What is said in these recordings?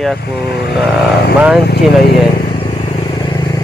ni aku nak mancing lagi kan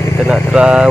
kita nak try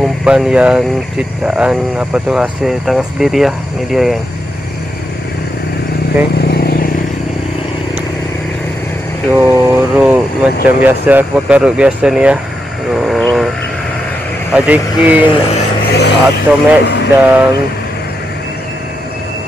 umpan yang ciptaan apa tu hasil tangan sendiri lah. Ni dia kan. Ok so ruk macam biasa aku pakai ruk biasa ni lah. Ruk ajekin atau dan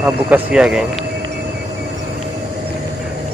abu kasia geng.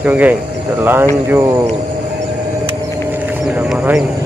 Jom geng. Kita lanjut Bismillahirrahmanirrahim Oh,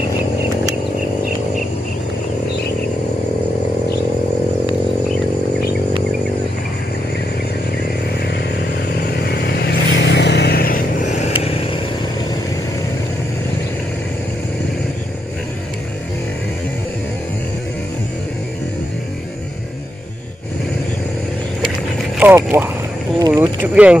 wah. Oh, lucu geng.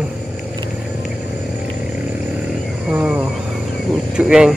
Oh, lucu geng.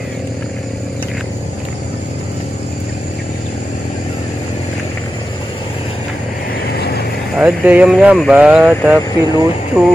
Ada yang menyambar tapi lucu.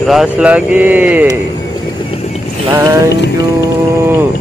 Keras lagi. Lanjut.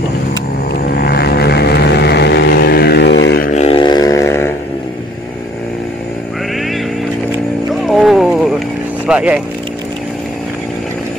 Oh Serak geng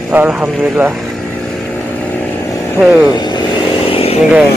Alhamdulillah. Huh. Ni geng.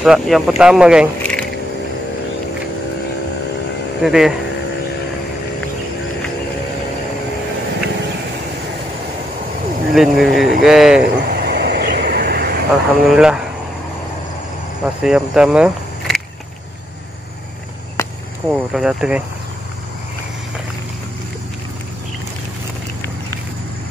Serak yang pertama geng. Itu dia lin geng Alhamdulillah. Masih yang pertama. Oh dah jatuh geng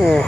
oh.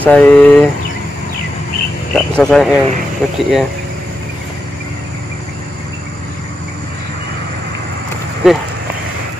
Saya tak besar sangat kan kecil ya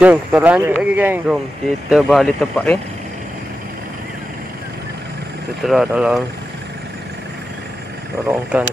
Jom kita lanjut lagi geng. Jom kita balik tempat ni. Kita terah dalam Lorongkan.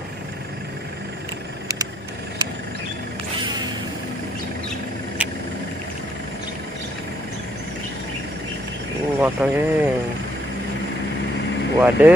Oh makan geng. Oh ada.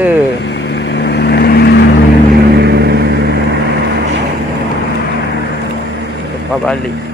Lepas balik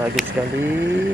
Lagi sekali.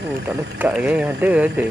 Oh, tak lekat ke? Ada, ada.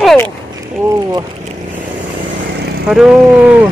Oh. Oh. Aduh.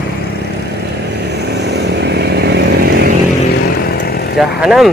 Jahanam.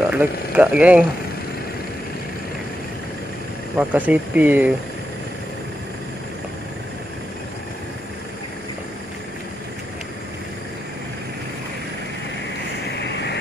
Tak lekat geng. Makan sipi.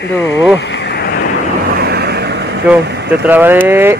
Aduh. Jom, kita try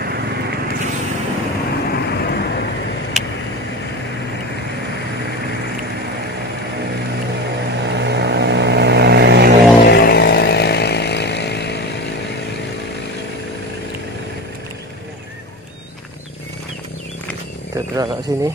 Kita try kat sini.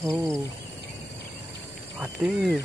Oh. Ada.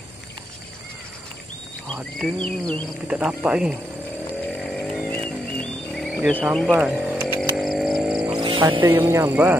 Ada. Tapi tak dapat ni. Dia sambar. Ada yang menyambar.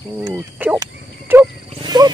Oh, cop, cop, cop.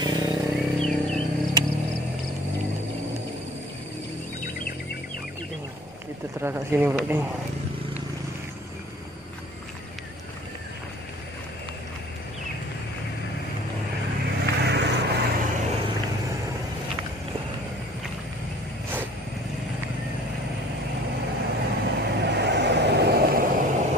Kita terang kat sini pula ni.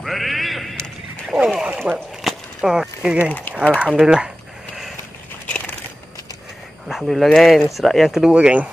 Oh, akbar. Okey. Alhamdulillah. Alhamdulillah, geng. Serat yang kedua, geng.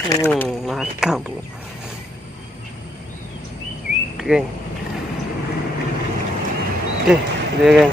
Hmm, makan pun. Okey, geng. Okey, dia, geng.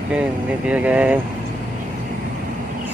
Okey, ni dia, geng.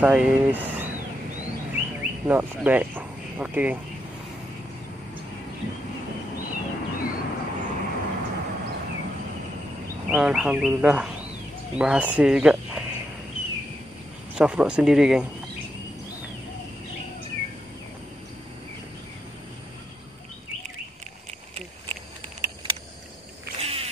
Saiz not bad. Geng. Alhamdulillah Berhasil juga Soft rock sendiri geng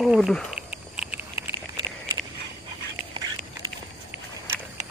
Aduh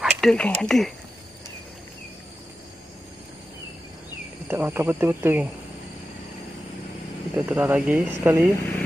Ada geng ada Kita makan betul-betul ni. Kita terang lagi sekali.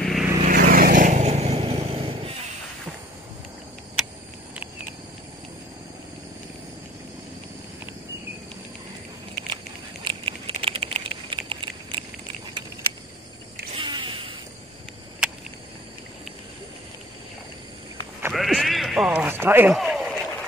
Oh, Israel.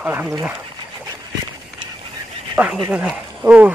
Alhamdulillah. Alhamdulillah. Oh.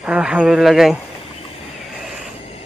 Alhamdulillah geng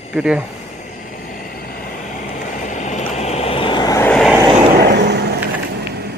Itu dia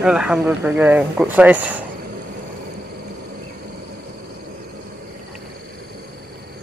Alhamdulillah geng Good size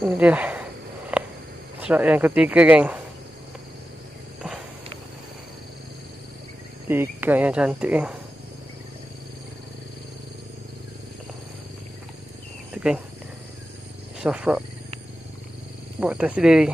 Ini dia Serat yang ketiga geng Tiga yang cantik geng Itu geng soft rock buatan sendiri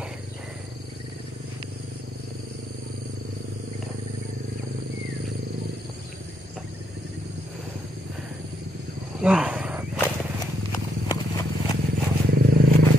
Wah.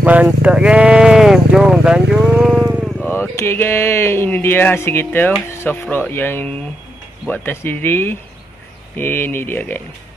Mantap geng. Jom lanjut. Okey geng. Ini dia hasil kita. Soft rock yang Buatan sendiri Ini dia geng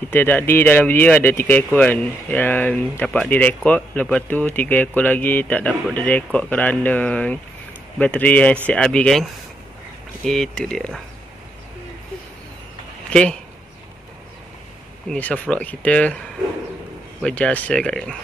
kita tadi dalam video ada 3 ekor kan. Yang dapat direkod lepas tu 3 ekor lagi tak dapat direkod kerana bateri handset habis kan itu dia. Ok ini soft rock kita. Berjasa kan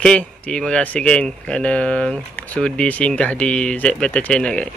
ok terima kasih kan kerana sudi singgah di Z Beta Channel kan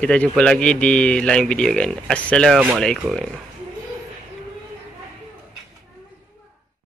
kita jumpa lagi di lain video kan Assalamualaikum